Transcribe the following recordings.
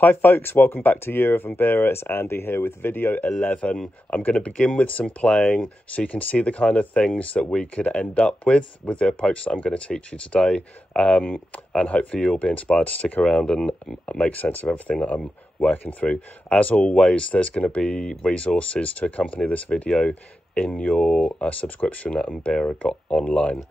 Hi folks, welcome back to Year of Mbira. It's Andy here with video 11. I'm going to begin with some playing so you can see the kind of things that we could end up with with the approach that I'm going to teach you today. Um, and hopefully you'll be inspired to stick around and make sense of everything that I'm working through. As always, there's going to be resources to accompany this video in your uh, subscription at mbira.online.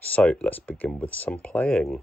So let's begin with some playing.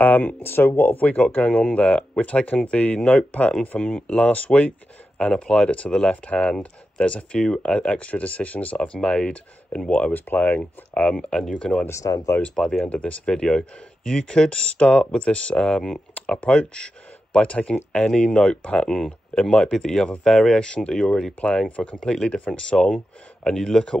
Um, so, what have we got going on there? We've taken the note pattern from last week and applied it to the left hand. There's a few uh, extra decisions that I've made in what I was playing, um, and you're going to understand those by the end of this video. You could start with this um, approach by taking any note pattern. It might be that you have a variation that you're already playing for a completely different song, and you look at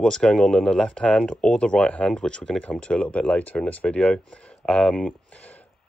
what's going on in the left hand or the right hand, which we're going to come to a little bit later in this video.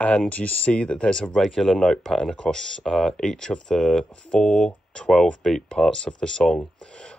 Um, and you see that there's a regular note pattern across uh, each of the four 12 beat parts of the song.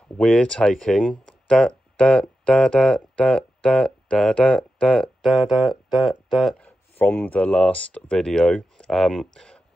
We're taking da da da da da da da da da da da da da from the last video. Um,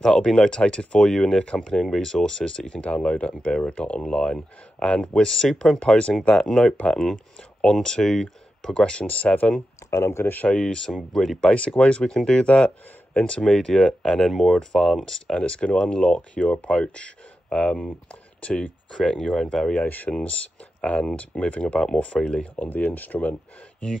that'll be notated for you in the accompanying resources that you can download at mbira.online. And we're superimposing that note pattern onto progression 7 and I'm going to show you some really basic ways we can do that, intermediate, and then more advanced. And it's going to unlock your approach um, to creating your own variations and moving about more freely on the instrument. You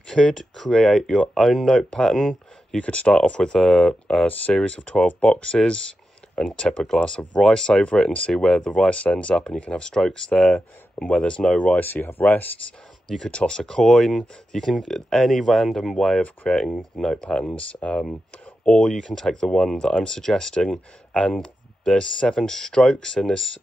could create your own note pattern. You could start off with a, a series of 12 boxes and tip a glass of rice over it and see where the rice ends up, and you can have strokes there. And where there's no rice, you have rests. You could toss a coin. You can any random way of creating note patterns, um, or you can take the one that I'm suggesting. And there's seven strokes in this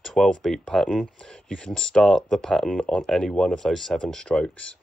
12 beat pattern. You can start the pattern on any one of those seven strokes.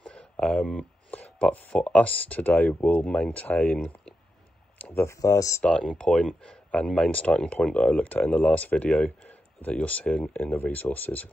Um, but for us today, we'll maintain the first starting point and main starting point that I looked at in the last video that you'll see in, in the resources.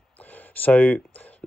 So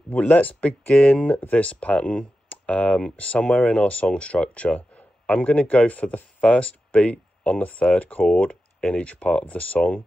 let's begin this pattern um, somewhere in our song structure. I'm going to go for the first beat on the third chord in each part of the song.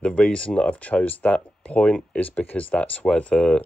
The reason that I've chose that point is because that's where the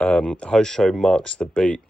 um, Hosho marks the beat,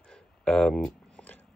um,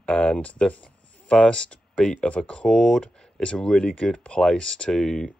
and the first beat of a chord is a really good place to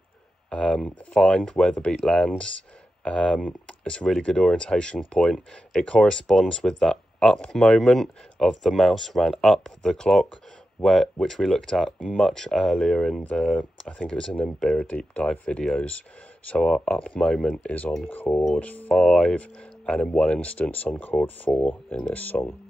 um, find where the beat lands. Um, it's a really good orientation point. It corresponds with that up moment of the mouse ran up the clock, where which we looked at much earlier in the I think it was in the Mbira deep dive videos. So our up moment is on chord five, and in one instance on chord four in this song.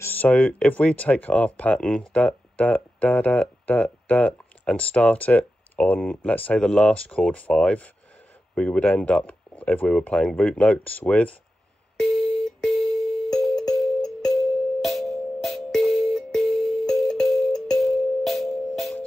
So if we take our pattern da da da da da da and start it on let's say the last chord five, we would end up if we were playing root notes with.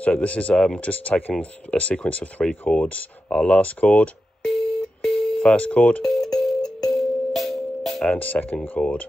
So this is um, just taking a sequence of three chords. Our last chord, first chord, and second chord.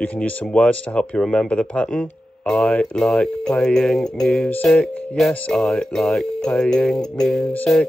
You can use some words to help you remember the pattern. I like playing music. Yes, I like playing music.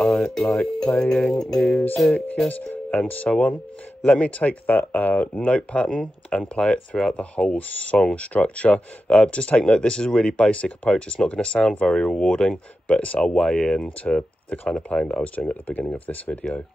I like playing music. Yes, and so on. Let me take that uh, note pattern and play it throughout the whole song structure. Uh, just take note, this is a really basic approach. It's not going to sound very rewarding, but it's our way into the kind of playing that I was doing at the beginning of this video.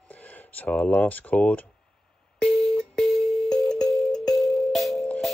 So our last chord.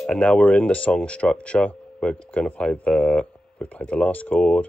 And now we're in the song structure. We're going to play the we play the last chord,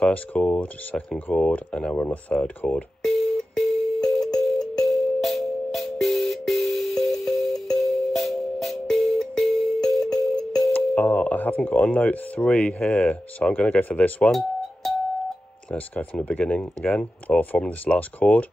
First chord, second chord, and now we're on the third chord. Ah, I haven't got a note three here, so I'm going to go for this one. Let's go from the beginning again, or from this last chord.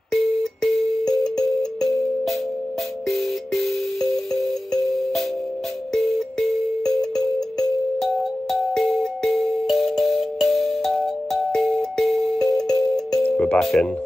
Back in.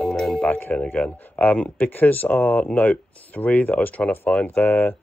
And then back in again. Um, because our note three that I was trying to find there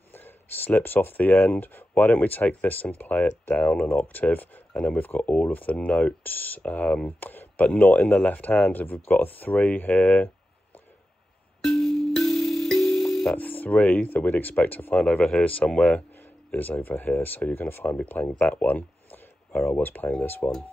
slips off the end, why don't we take this and play it down an octave? And then we've got all of the notes, um, but not in the left hand. If we've got a three here. That three that we'd expect to find over here somewhere is over here. So you're going to find me playing that one where I was playing this one.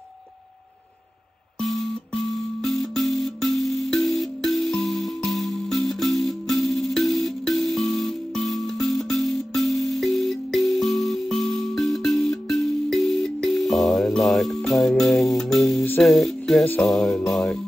I like playing music, yes, I like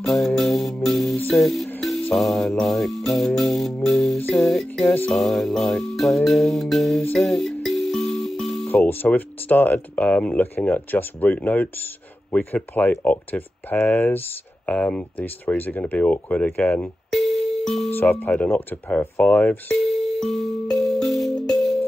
we've um, looking at just root notes. We could play octave pairs. Um, these threes are going to be awkward again. So I've played an octave pair of fives.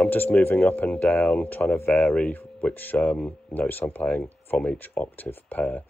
I'm just moving up and down, trying to vary which um, notes I'm playing from each octave pair.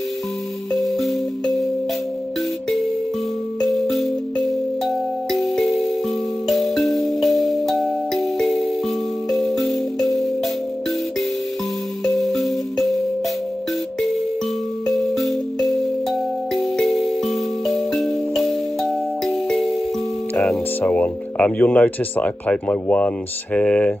Um, you'll notice that I played my ones here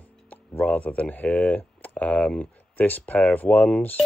rather than here. Um, this pair of ones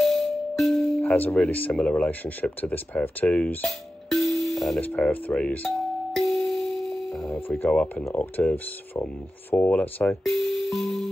has a really similar relationship to this pair of twos and this pair of threes. Uh, if we go up in octaves from four, let's say,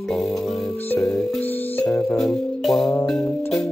five, six, seven, one, two.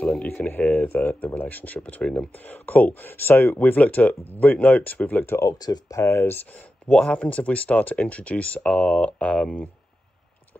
Excellent. You can hear the, the relationship between them. Cool. So we've looked at root notes, we've looked at octave pairs. What happens if we start to introduce our um,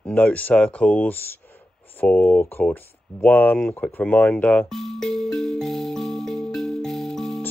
note circles for chord one? Quick reminder.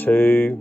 Two.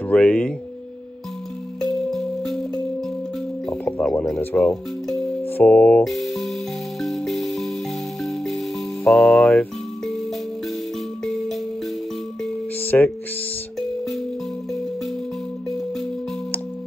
Three. I'll pop that one in as well. Four. Five. Six.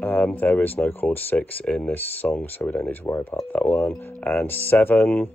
Um, there is no chord six in this song, so we don't need to worry about that one. And seven.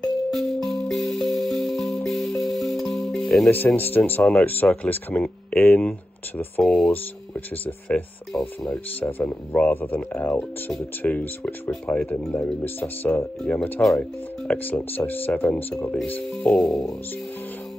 In this instance, our note circle is coming in to the fours, which is the fifth of note seven, rather than out to the twos, which we played in Nemi Musasa Yamatari. Excellent. So seven, so we've got these fours.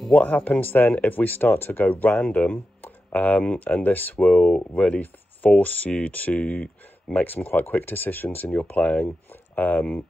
What happens then if we start to go random? Um, and this will really force you to make some quite quick decisions in your playing. Um,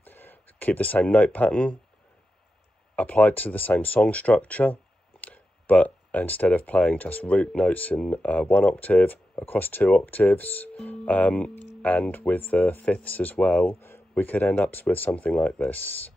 keep the same note pattern, applied to the same song structure, but instead of playing just root notes in uh, one octave across two octaves um, and with the fifths as well, we could end up with something like this.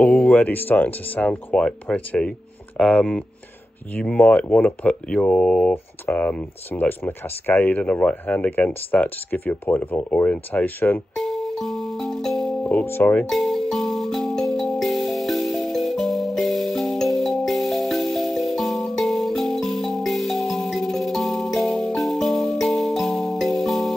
Already starting to sound quite pretty. Um, you might want to put your um, some notes from the cascade and a right hand against that, just give you a point of orientation. Oh, sorry.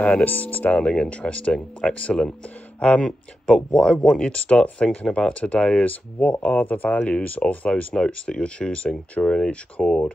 And it's sounding interesting. Excellent. Um, but what I want you to start thinking about today is what are the values of those notes that you're choosing during each chord?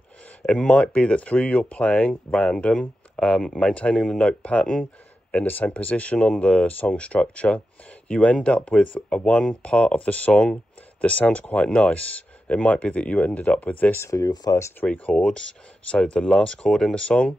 It might be that through your playing random, um, maintaining the note pattern in the same position on the song structure, you end up with a one part of the song that sounds quite nice. It might be that you ended up with this for your first three chords. So the last chord in the song,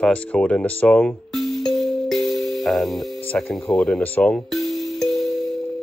first chord in the song and second chord in the song,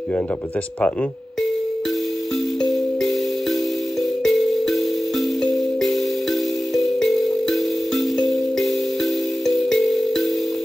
you end up with this pattern.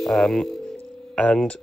Um, and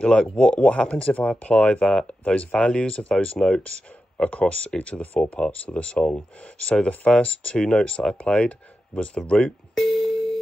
you're like, what what happens if I apply that those values of those notes across each of the four parts of the song? So the first two notes that I played was the root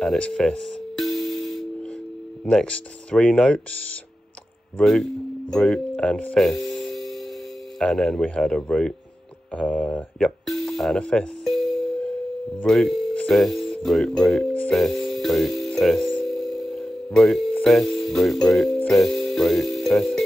and it's fifth. Next three notes, root, root, and fifth. And then we had a root, uh, yep, and a fifth. Root, fifth, root, root, fifth, root, fifth. Root, fifth, root, root, fifth, root, fifth.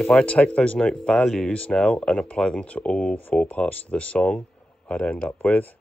If I take those note values now and apply them to all four parts of the song, I'd end up with.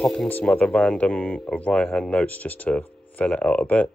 Pop in some other random right hand notes just to fill it out a bit.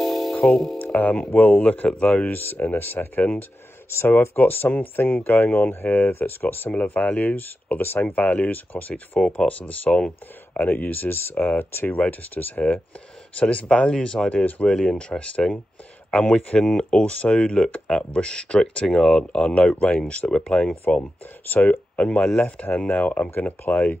Cool. Um, we'll look at those in a second. So I've got something going on here that's got similar values or the same values across each four parts of the song and it uses uh, two registers here. So this values idea is really interesting and we can also look at restricting our, our note range that we're playing from. So on my left hand now I'm going to play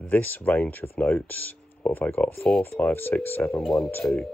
this range of notes. What have I got? Four, five, six, seven, one, two.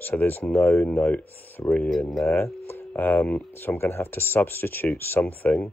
So there's no note three in there. Um, so I'm going to have to substitute something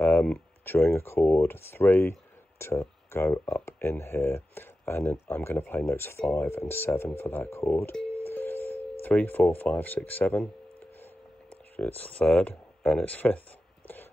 um, during a chord three to go up in here. And then I'm going to play notes five and seven for that chord. Three, four, five, six, seven. It's third and it's fifth.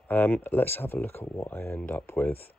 Um, let's have a look at what I end up with.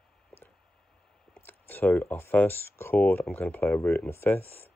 So our first chord, I'm going to play a root and a fifth.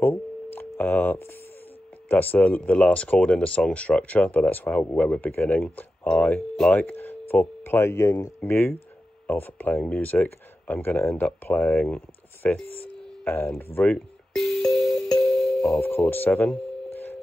Cool. Uh, that's the, the last chord in the song structure, but that's how, where we're beginning. I like for playing mu of playing music, I'm going to end up playing fifth and root of chord seven.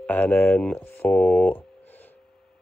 And then for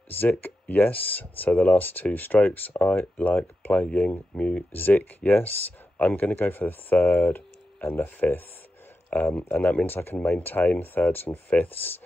zik, yes, so the last two strokes, I like playing music, yes. I'm going to go for the third and the fifth. Um, and that means I can maintain thirds and fifths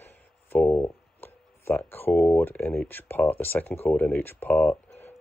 for that chord in each part, the second chord in each part.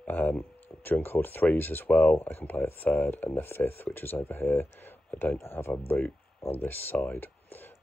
Um, during chord threes as well, I can play a third and the fifth, which is over here. I don't have a root on this side.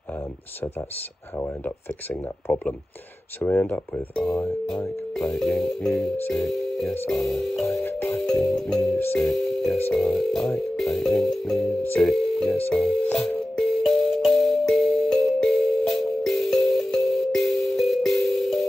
Um, so that's how I end up fixing that problem. So we end up with I like playing music, yes I like playing music, yes I like playing music, yes I like.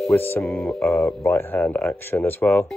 With some uh, right hand action as well.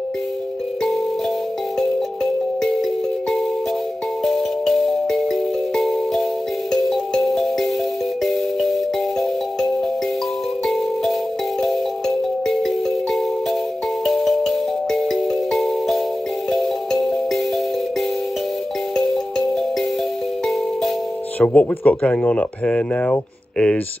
So what we've got going on up here now is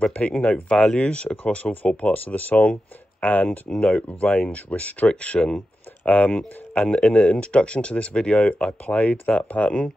repeating note values across all four parts of the song and note range restriction. Um, and in the introduction to this video, I played that pattern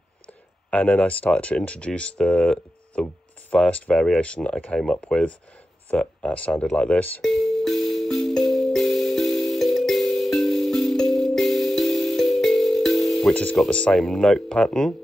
and then I started to introduce the, the first variation that I came up with that uh, sounded like this. Which has got the same note pattern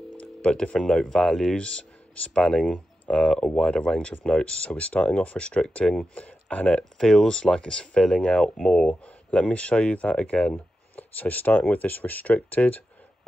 but different note values spanning uh, a wider range of notes. So we're starting off restricting and it feels like it's filling out more. Let me show you that again. So starting with this restricted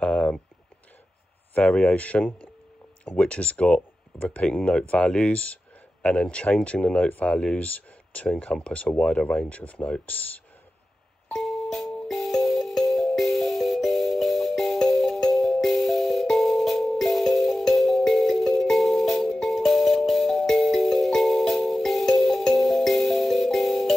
um, variation, which has got repeating note values and then changing the note values to encompass a wider range of notes.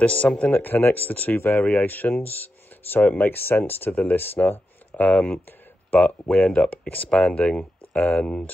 There's something that connects the two variations, so it makes sense to the listener, um, but we end up expanding and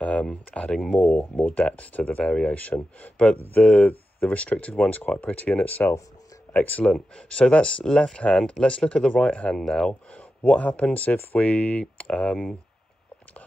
um, adding more more depth to the variation. But the the restricted one's quite pretty in itself. Excellent. So that's left hand. Let's look at the right hand now. What happens if we? Um,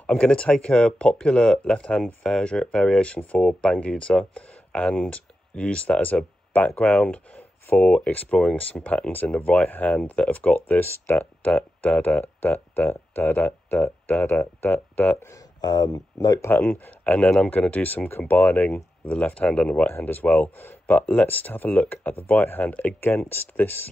I'm going to take a popular left hand vari variation for Bangiza and use that as a background for exploring some patterns in the right hand that have got this da da da da da da da da da da da da da um, note pattern, and then I'm going to do some combining the left hand and the right hand as well. But let's have a look at the right hand against this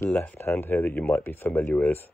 left hand here that you might be familiar with.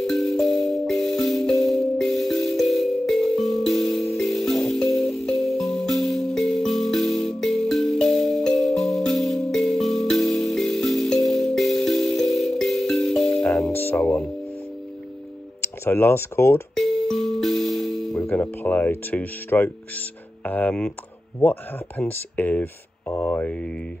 Last chord, we're going to play two strokes. Um, what happens if I...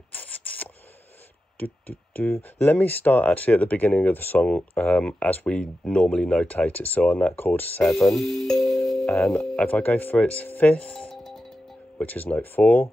Do, do, do. Let me start actually at the beginning of the song um, as we normally notate it. So on that chord seven, and if I go for its fifth, which is note four,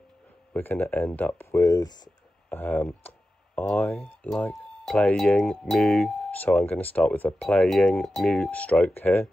we're going to end up with um, I like playing mu so I'm going to start with a playing mu stroke here.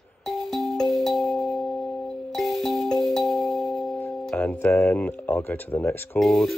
And then I'll go to the next chord.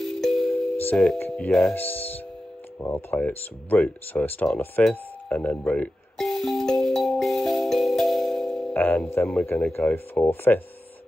Zik, yes. Well, I'll play its root. So I start on a fifth and then root. And then we're going to go for fifth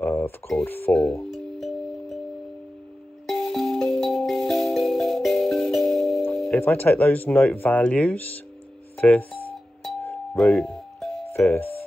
of chord four. If I take those note values fifth, root, fifth,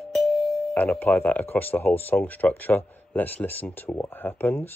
and apply that across the whole song structure. Let's listen to what happens.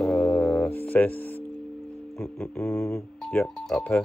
Uh, fifth, Mm-mm-mm. Yep, up here.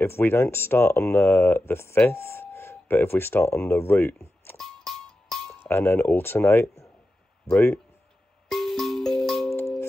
if we don't start on the, the fifth, but if we start on the root and then alternate root,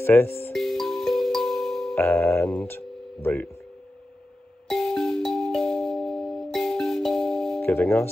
fifth, and root, giving us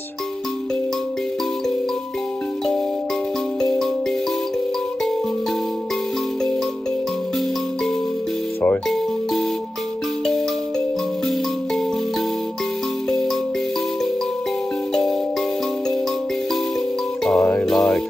sorry.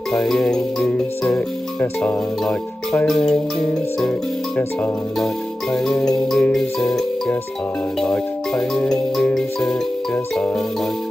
Playing music, yes I like playing music, yes I like playing music, yes I like playing music, yes I like.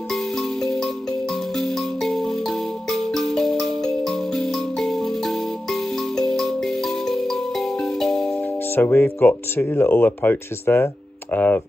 So we've got two little approaches there, uh,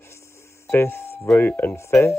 fifth root and fifth,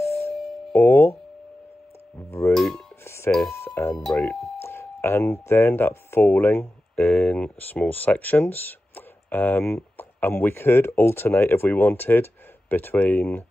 or and root. And they end up falling in small sections. Um, and we could alternate if we wanted between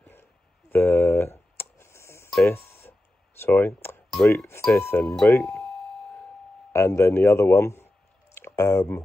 the fifth, sorry, root, fifth and root, and then the other one. Um,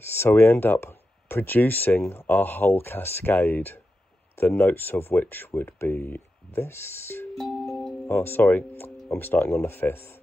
so we end up producing our whole cascade, the notes of which would be this. Oh, sorry, I'm starting on the fifth.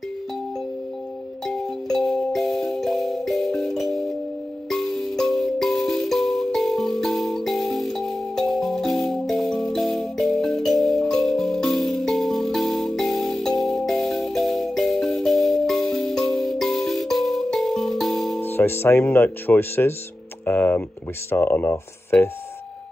So same note choices. Um, we start on our fifth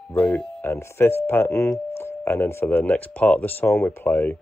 root and fifth pattern, and then for the next part of the song, we play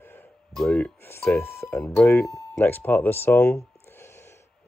root, fifth, and root. Next part of the song,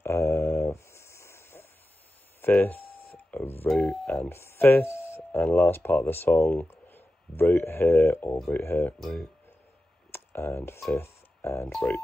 uh, fifth, root, and fifth, and last part of the song, root here or root here, root, and fifth, and root.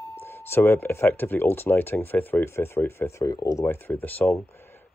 So we're effectively alternating fifth root, fifth root, fifth root all the way through the song,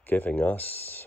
giving us.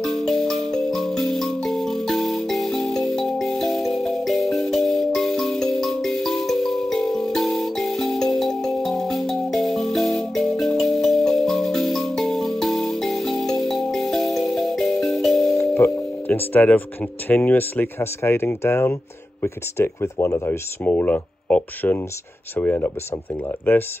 Instead of continuously cascading down, we could stick with one of those smaller options. So we end up with something like this.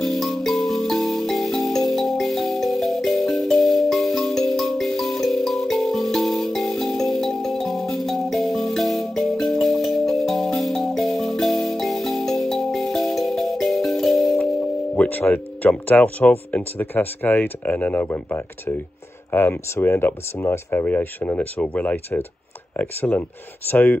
Out of into the cascade and then I went back to. Um, so we end up with some nice variation and it's all related. Excellent. So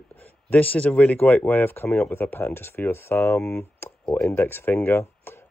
this is a really great way of coming up with a pattern just for your thumb or index finger.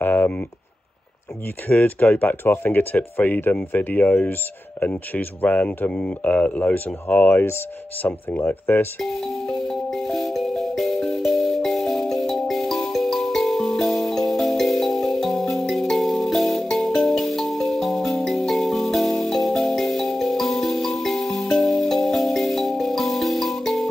Um, you could go back to our fingertip freedom videos and choose random uh, lows and highs, something like this.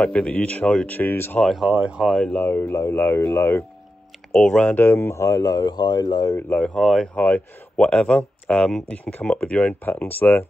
Might be that you choose high, high, high, low, low, low, low, or random, high, low, high, low, low, high, high, whatever. Um, you can come up with your own patterns there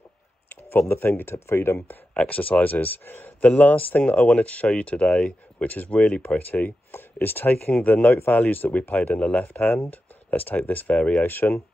from the fingertip freedom exercises. The last thing that I wanted to show you today, which is really pretty, is taking the note values that we played in the left hand. Let's take this variation.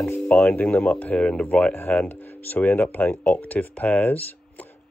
And finding them up here in the right hand. So we end up playing octave pairs.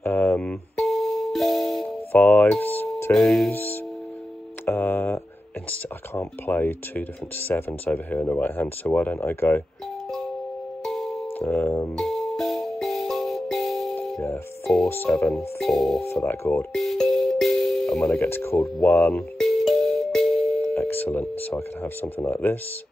Um, fives, twos. Uh, and I can't play two different sevens over here in the right hand, so why don't I go um, yeah, four, seven, four for that chord. And when I get to chord one, excellent. So I could have something like this.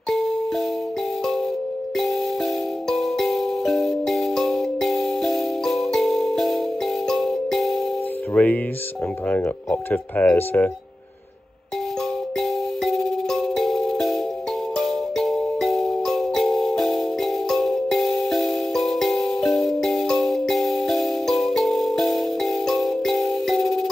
Threes, I'm playing up octave pairs here.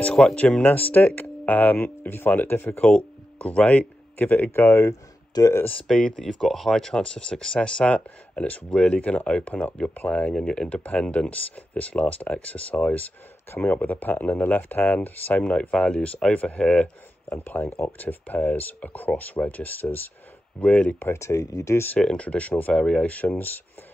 It's quite gymnastic. Um, if you find it difficult, great. Give it a go. Do it at a speed that you've got high chance of success at, and it's really going to open up your playing and your independence. This last exercise, coming up with a pattern in the left hand, same note values over here, and playing octave pairs across registers. Really pretty. You do see it in traditional variations,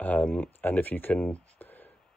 um, and if you can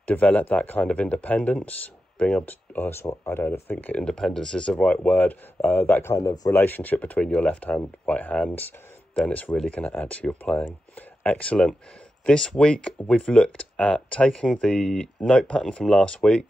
develop that kind of independence, being able to, oh, I don't think independence is the right word, uh, that kind of relationship between your left hand, right hands, then it's really going to add to your playing. Excellent. This week we've looked at taking the note pattern from last week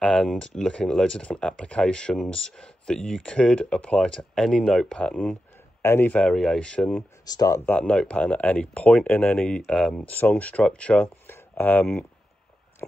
and looking at loads of different applications that you could apply to any note pattern, any variation, start that note pattern at any point in any um, song structure, um,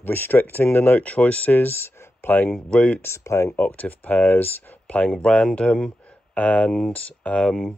restricting the note choices, playing roots, playing octave pairs, playing random, and um,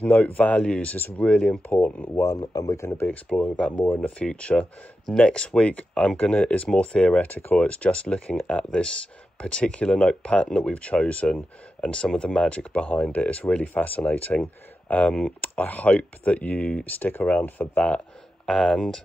note values is a really important one, and we're going to be exploring that more in the future. Next week, I'm gonna is more theoretical. It's just looking at this particular note pattern that we've chosen and some of the magic behind it. It's really fascinating. Um, I hope that you stick around for that and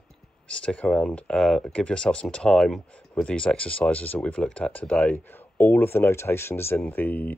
stick around, uh, give yourself some time with these exercises that we've looked at today. All of the notation is in the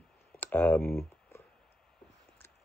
um,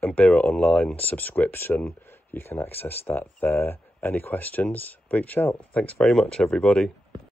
Mbira Online subscription. You can access that there. Any questions, reach out. Thanks very much, everybody.